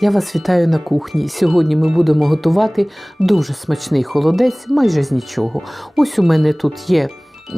Я вас вітаю на кухні. Сьогодні ми будемо готувати дуже смачний холодець, майже з нічого. Ось у мене тут є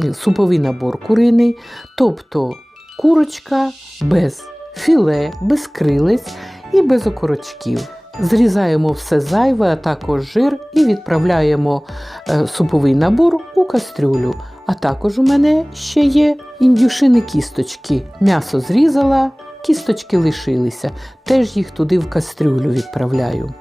е, суповий набор куриний, тобто курочка без філе, без крилець і без окорочків. Зрізаємо все зайве, а також жир і відправляємо е, суповий набор у кастрюлю. А також у мене ще є індюшини кісточки. М'ясо зрізала, кісточки лишилися. Теж їх туди в кастрюлю відправляю.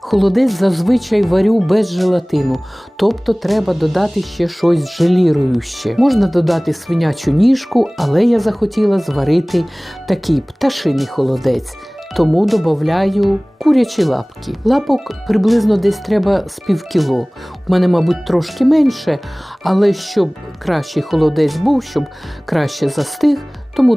Холодець зазвичай варю без желатину, тобто треба додати ще щось желірующе. Можна додати свинячу ніжку, але я захотіла зварити такий пташиний холодець. Тому додаю курячі лапки. Лапок приблизно десь треба з півкіло. У мене, мабуть, трошки менше, але щоб кращий холодець був, щоб краще застиг, тому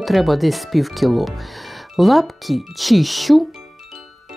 треба десь з півкіло. Лапки чищу,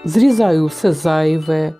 зрізаю все зайве,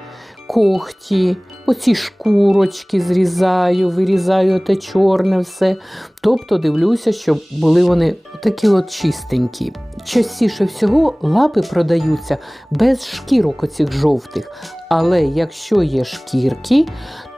когті, оці шкурочки зрізаю, вирізаю те чорне все. Тобто дивлюся, щоб були вони такі от чистенькі. Частіше всього лапи продаються без шкірок оцих жовтих. Але якщо є шкірки,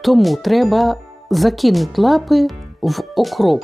тому треба закинути лапи в окроп.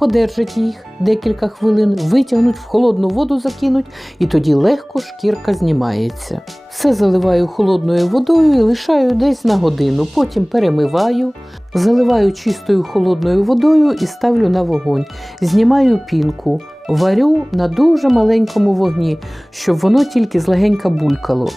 Подержать їх декілька хвилин, витягнуть, в холодну воду закинуть, і тоді легко шкірка знімається. Все заливаю холодною водою і лишаю десь на годину. Потім перемиваю, заливаю чистою холодною водою і ставлю на вогонь. Знімаю пінку, варю на дуже маленькому вогні, щоб воно тільки злегенька булькало.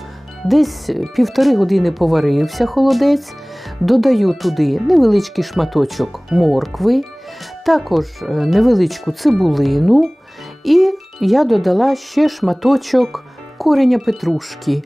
Десь півтори години поварився холодець, додаю туди невеличкий шматочок моркви, також е, невеличку цибулину, і я додала ще шматочок кореня петрушки.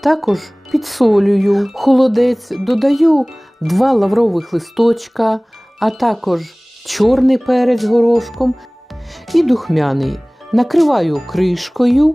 Також підсолюю холодець, додаю два лаврових листочка, а також чорний перець горошком і духмяний. Накриваю кришкою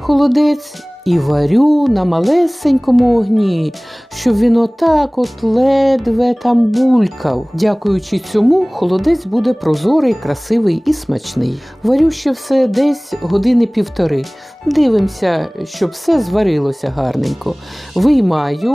холодець і варю на малесенькому огні, щоб він отак от ледве там булькав. Дякуючи цьому, холодець буде прозорий, красивий і смачний. Варю ще все десь години півтори. Дивимося, щоб все зварилося гарненько. Виймаю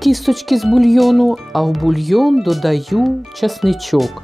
кісточки з бульйону, а в бульйон додаю часничок.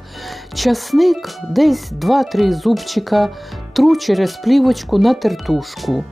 Часник десь 2-3 зубчика тру через плівочку на тертушку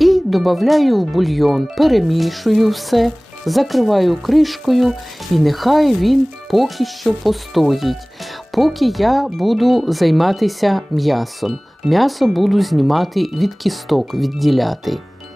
і додаю в бульйон, перемішую все, закриваю кришкою і нехай він поки що постоїть, поки я буду займатися м'ясом. М'ясо буду знімати від кісток, відділяти.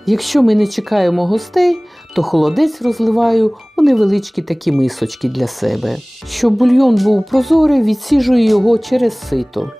Якщо ми не чекаємо гостей, то холодець розливаю у невеличкі такі мисочки для себе. Щоб бульйон був прозорий, відсіжую його через сито.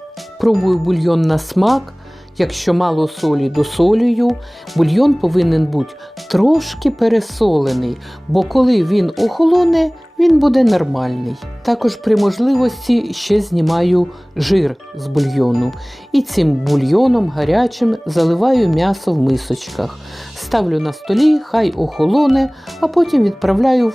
Пробую бульйон на смак. Якщо мало солі, досолюю. Бульйон повинен бути трошки пересолений, бо коли він охолоне, він буде нормальний. Також при можливості ще знімаю жир з бульйону. І цим бульйоном гарячим заливаю м'ясо в мисочках. Ставлю на столі, хай охолоне, а потім відправляю в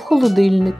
холодильник.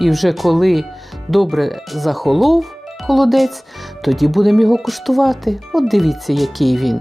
І вже коли добре захолов, холодець, тоді будемо його куштувати. От дивіться, який він.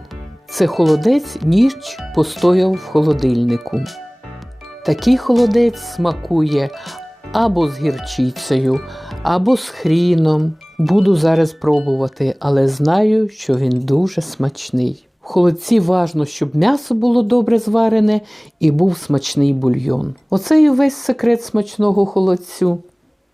Це холодець ніч постояв в холодильнику. Такий холодець смакує або з гірчицею, або з хріном. Буду зараз пробувати, але знаю, що він дуже смачний. В холодці важно, щоб м'ясо було добре зварене і був смачний бульйон. Оце і весь секрет смачного холодцю.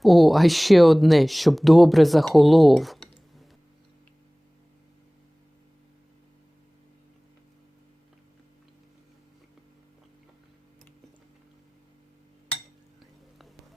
О, а ще одне, щоб добре захолов.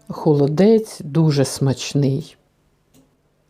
Холодець дуже смачний.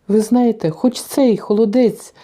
Ви знаєте, хоч цей холодець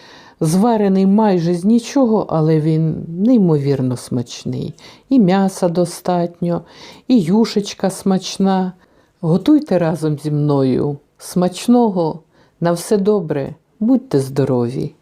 зварений майже з нічого, але він неймовірно смачний. І м'яса достатньо, і юшечка смачна. Готуйте разом зі мною. Смачного, на все добре, будьте здорові!